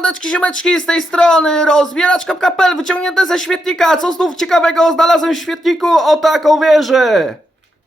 mordeczki, ziomeczki z tej strony, rozbieracz.pl, wyciągnięte ze świetnika, co znów ciekawego znalazłem w świetniku o taką wieżę.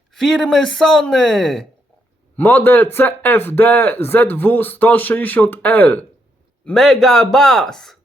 Firmy Sony. Model CFD ZW160L. Mega Bass.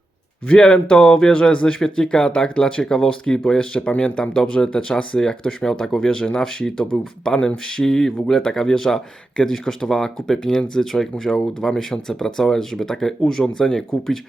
Wziąłem to wieżę ze świetnika tak dla ciekawostki, bo jeszcze pamiętam dobrze te czasy, jak ktoś miał taką wieżę na wsi, to był panem wsi. W ogóle taka wieża kiedyś kosztowała kupę pieniędzy, człowiek musiał dwa miesiące pracować, żeby takie urządzenie kupić.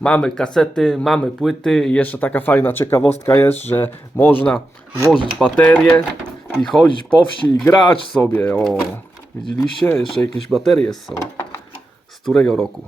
Mamy kasety, mamy płyty i jeszcze taka fajna ciekawostka jest, że można włożyć baterię i chodzić po wsi i grać sobie. O, widzieliście? Jeszcze jakieś baterie są. Z którego roku?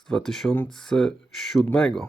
Z 2007.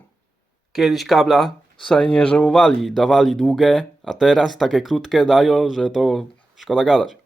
Kiedyś kabla sobie nie żałowali, dawali długie, a teraz takie krótkie dają, że to szkoda gadać.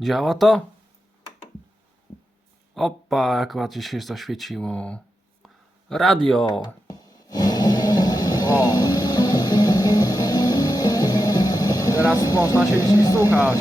Działa to? Opa, jak ładnie się zaświeciło. Radio. O. Teraz można siedzieć i słuchać.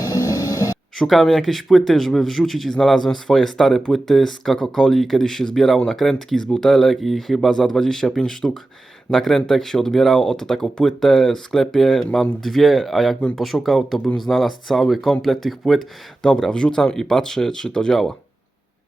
Szukałem jakiejś płyty, żeby wrzucić i znalazłem swoje stare płyty z Coca-Coli. Kiedyś się zbierał nakrętki z butelek i chyba za 25 sztuk nakrętek się odbierało oto taką płytę w sklepie. Mam dwie, a jakbym poszukał, to bym znalazł cały komplet tych płyt. Dobra, wrzucam i patrzę, czy to działa.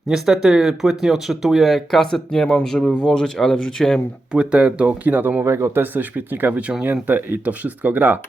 Niestety płyt nie odczytuję, kaset nie mam, żeby włożyć, ale wrzuciłem płytę do kina domowego, też ze świetnika wyciągnięte i to wszystko gra.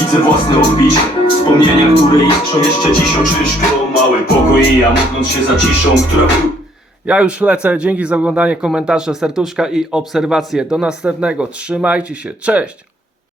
Widzę własne odbicie Wspomnienia, które iskrzą jeszcze ciszą czyżko Mały pokój i ja się za ciszą, która Ja już lecę. Dzięki za oglądanie, komentarze, serduszka i obserwacje. Do następnego. Trzymajcie się. Cześć!